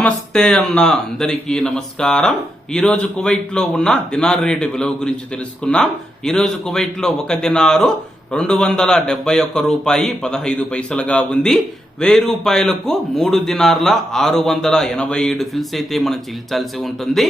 నమస్తే అన్న అందరికీ నమస్కారం. ఈరోజు కువైట్లో కువైట్లో ఉన్న దినార్ రేటు విలువ గురించి తెలుసుకున్నాం ఈరోజు కువైట్లో కువైట్లో ఒక దినారు రెండు వందల డెబ్బై ఒక్క రూపాయి పదహైదు పైసలుగా ఉంది. వెయ్యి రూపాయలకు మూడు దినార్ల ఆరు వందల ఎనభై ఏడు ఫిల్స్ అయితే మనం చెల్లించాల్సి ఉంటుంది.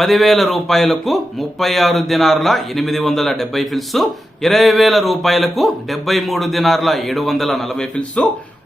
పదివేల రూపాయలకు ముప్పై ఆరు దినార్ల ఎనిమిది వందల డెబ్బై ఫిల్స్ ఇరవై వేల రూపాయలకు డెబ్బై మూడు దినార్ల ఏడు వందల నలభై ఫిల్స్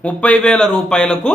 ముప్పై వేల రూపాయలకు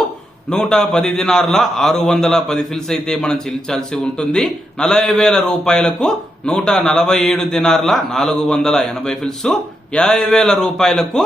నూట పది దినార్ల ఆరు వందల పది ఫిల్స్ అయితే మనం చెల్లించాల్సి ఉంటుంది. నలభై వేల రూపాయలకు నూట నలభై ఏడు దినార్ల నాలుగు వందల ఎనభై ఫిల్స్. యాభై వేల రూపాయలకు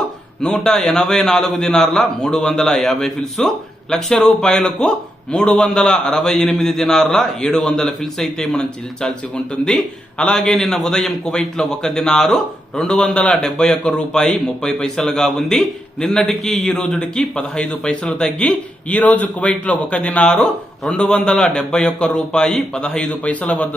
నూట ఎనభై నాలుగు దినార్ల మూడు వందల యాభై ఫిల్స్. లక్ష రూపాయలకు మూడు వందల అరవై ఎనిమిది దినార్ల ఏడు వందల ఫిల్స్ అయితే మనం చెల్లించాల్సి ఉంటుంది. అలాగే నిన్న ఉదయం కువైట్లో ఒక దినారు రెండు వందల డెబ్బై ఒక్క రూపాయి ముప్పై పైసలుగా ఉంది. నిన్నటికి ఈ రోజుడికి పదహైదు పైసలు తగ్గి ఈ రోజు కువైట్లో ఒక దినారు రెండు వందల డెబ్బై ఒక్క రూపాయి పదహైదు పైసల వద్ద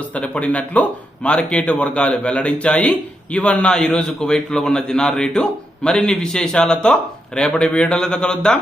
స్థిరపడినట్లు మార్కెట్ వర్గాలు వెల్లడించాయి. ఇవన్న ఈ రోజు కువైట్లో ఉన్న దినార్ రేటు. మరిన్ని విశేషాలతో రేపటి వీడియోలతో కలుద్దాం.